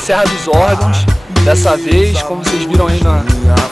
Serra dos Órgãos, dessa vez, como vocês viram aí na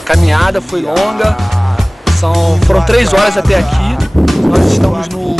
caminhada, foi longa, são, foram três horas até aqui, nós estamos no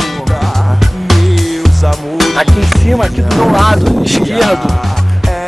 aqui em cima, aqui do meu lado esquerdo,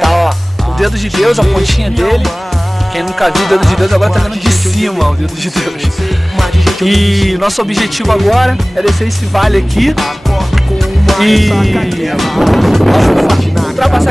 tá ó, o dedo de Deus, a pontinha dele, quem nunca viu o dedo de Deus agora tá vendo de cima o dedo de Deus. E nosso objetivo agora é descer esse vale aqui. E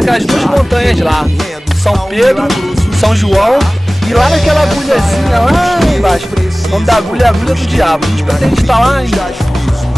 ultrapassar aquelas duas montanhas lá, São Pedro, São João e lá naquela agulhazinha lá embaixo, onde da agulha é agulha do diabo. A gente pretende estar lá em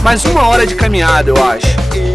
mais uma hora de caminhada, eu acho.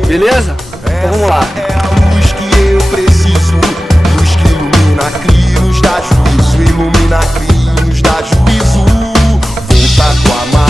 Beleza? Então vamos lá. É a luz que eu preciso, luz que ilumina, cria, nos dá juízo, ilumina, cria, nos dá juízo. Volta com a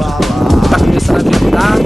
conhecimento. Tá começando a ventar.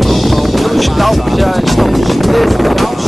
Pelos cálculos já estamos uns 13 graus.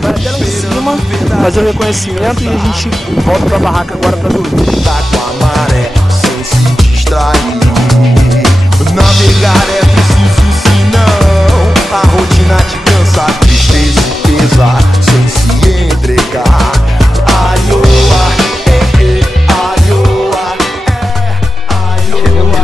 Vai até lá em cima, fazer o reconhecimento e a gente volta pra barraca agora pra dormir.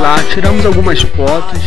Lá, tiramos algumas fotos,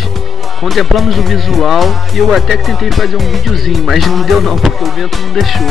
contemplamos o visual e eu até que tentei fazer um videozinho, mas não deu não, porque o vento não deixou.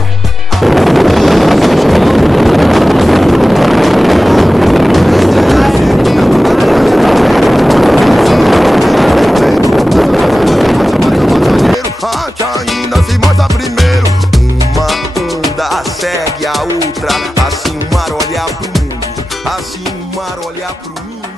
Ainda se mostra primeiro. Uma onda segue a outra. Assim o mar olha pro mundo. Assim o mar olha pro mundo.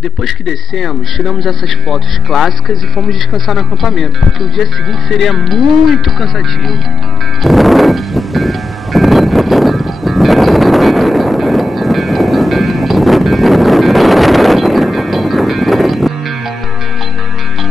Depois que descemos, tiramos essas fotos clássicas e fomos descansar no acampamento, porque o dia seguinte seria muito cansativo.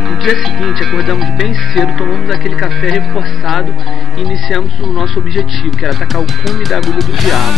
No dia seguinte, acordamos bem cedo, tomamos aquele café reforçado e iniciamos o nosso objetivo, que era atacar o cume da agulha do diabo.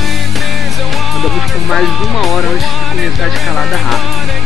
Andamos por mais uma hora antes de começar a escalada rápida.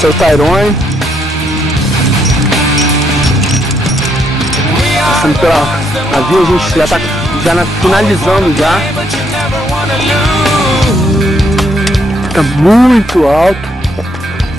Seu Tyrone, passando pela navio, a gente já tá já na- finalizando já. Tá muito alto.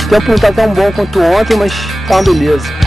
O tempo não tá tão bom quanto ontem, mas tá uma beleza.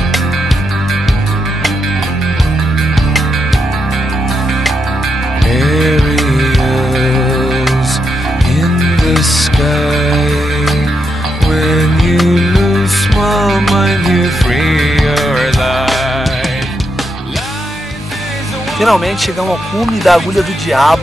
Finalmente chegamos ao cume da Agulha do Diabo,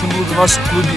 símbolo do nosso clube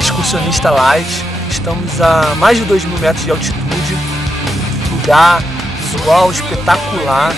excursionista Light. Estamos a mais de 2 mil metros de altitude, lugar visual espetacular.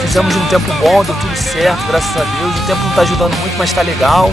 Fizemos um tempo bom, deu tudo certo, graças a Deus. O tempo não está ajudando muito, mas está legal.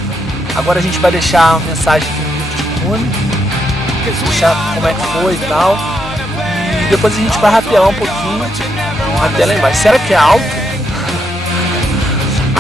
Agora a gente vai deixar a mensagem no livro de cume, deixar como é que foi e tal. E depois a gente vai rapear um pouquinho até lá embaixo. Será que é alto?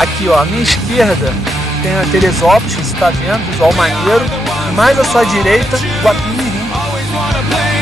Aqui, ó, à minha esquerda tem a Teresópolis, que você está vendo, visual maneiro. E mais à sua direita, Guapimirim.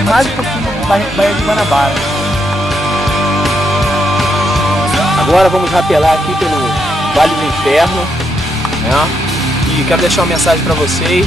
Mais um pouquinho, Baía de Guanabara. Agora vamos rapelar aqui pelo Vale do Inferno. Né? E quero deixar uma mensagem para vocês.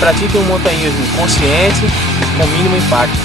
Pratiquem o montanhismo consciente, com mínimo impacto.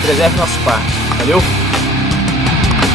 Preserve nosso parque. Valeu?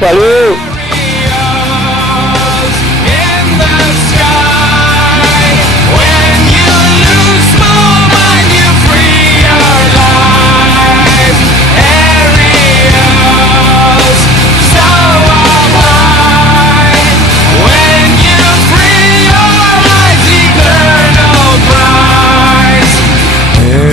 Valeu!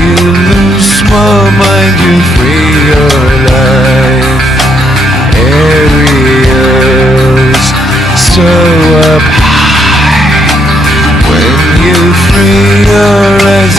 you lose my mind, you free your life. Areas so up high when you free your as